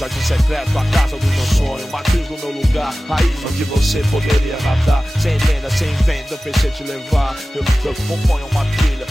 jardim secreto, a casa do meu sonho. Matriz do meu lugar, aí onde você poderia nadar. Sem lenda, sem venda, pensei te levar. Eu, eu componho uma trilha,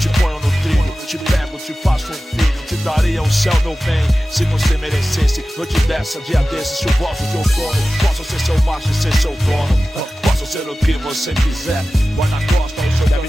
te ponho no trilho, te pego, te faço um filho. Te daria o céu, meu bem, se você merecesse. Noite dessa, dia desses, chuvoso de outono. Posso ser seu macho e ser seu dono. Posso ser o que você quiser. Guarda-costa, o seu deve.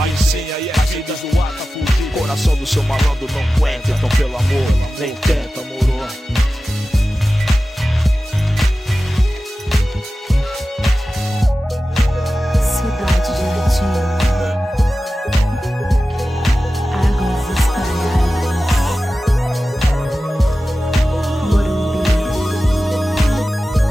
Aí sim, aí é vida zoar, tá fudido. Coração do seu malandro não aguenta,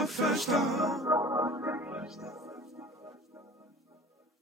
the first time.